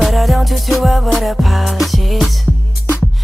I don't do too well with apologies.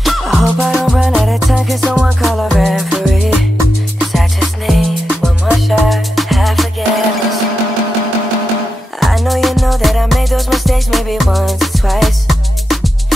I hope I don't run out of time, cause someone call a referee. Cause I just need one more shot, have forgiveness. I know you know that I made those mistakes maybe once or twice.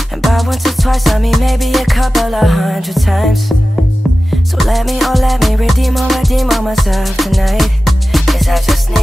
And by once or twice, I mean maybe a couple of hundred times. So let me, oh, let me redeem or redeem on myself tonight. Cause I just need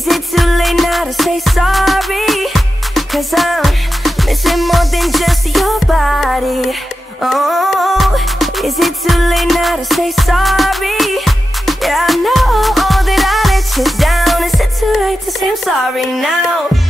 is it too late now to say sorry? Cause I'm missing more than just your body. Oh, is it too late now to say sorry? Yeah, I know that I let you down. Is it too late to say I'm sorry now?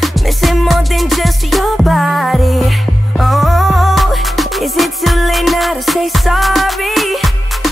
missing more than just your body. Oh, is it too late now to say sorry?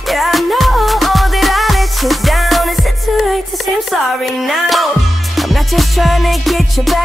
Yeah, I know that I let you down. Is it too late to say I'm sorry now? I'm not just trying to get you back